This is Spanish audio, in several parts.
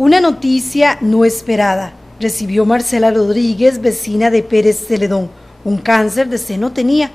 Una noticia no esperada. Recibió Marcela Rodríguez, vecina de Pérez Celedón. Un cáncer de seno tenía.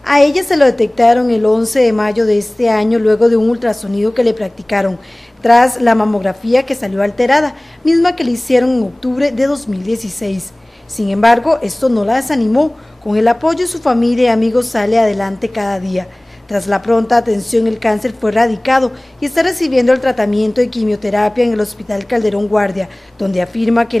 A ella se lo detectaron el 11 de mayo de este año luego de un ultrasonido que le practicaron tras la mamografía que salió alterada, misma que le hicieron en octubre de 2016. Sin embargo, esto no la desanimó. Con el apoyo de su familia y amigos sale adelante cada día. Tras la pronta atención, el cáncer fue erradicado y está recibiendo el tratamiento de quimioterapia en el Hospital Calderón Guardia, donde afirma que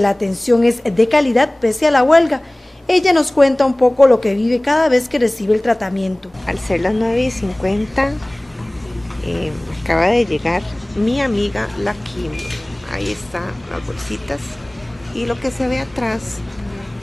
la atención es de calidad pese a la huelga. Ella nos cuenta un poco lo que vive cada vez que recibe el tratamiento. Al ser las 9 y 50, eh, acaba de llegar mi amiga la Kim. Ahí están las bolsitas. Y lo que se ve atrás,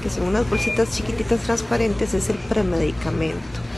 que son unas bolsitas chiquititas transparentes, es el premedicamento.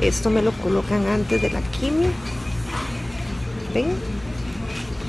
Esto me lo colocan antes de la quimio. ¿Ven?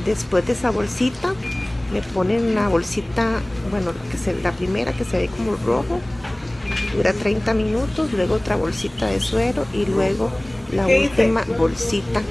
Después de esa bolsita, me ponen la bolsita, bueno, que se, la primera que se ve como rojo, dura 30 minutos, luego otra bolsita de suero y luego la última bolsita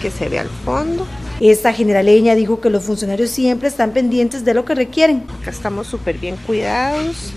que se ve al fondo. Esta generaleña dijo que los funcionarios siempre están pendientes de lo que requieren. Acá estamos súper bien cuidados.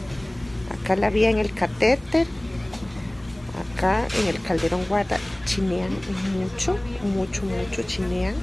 Acá la vía en el catéter en el Calderón Guarda chinean mucho, mucho, mucho chinean.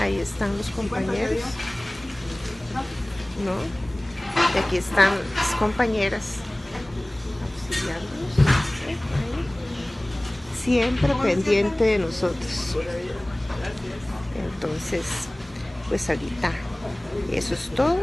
Ahí están los compañeros. ¿No? Y aquí están las compañeras Siempre pendiente de nosotros. Entonces, pues ahorita eso es todo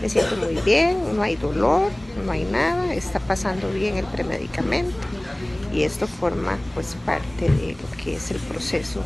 me siento muy bien, no hay dolor, no hay nada, está pasando bien el premedicamento y esto forma pues parte de lo que es el proceso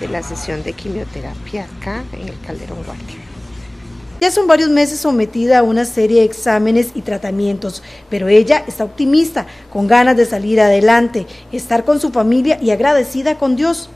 de la sesión de quimioterapia acá en el Calderón Guardia. Ya son varios meses sometida a una serie de exámenes y tratamientos, pero ella está optimista, con ganas de salir adelante, estar con su familia y agradecida con Dios.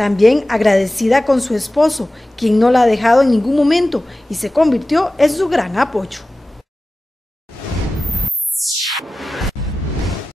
También agradecida con su esposo, quien no la ha dejado en ningún momento y se convirtió en su gran apoyo.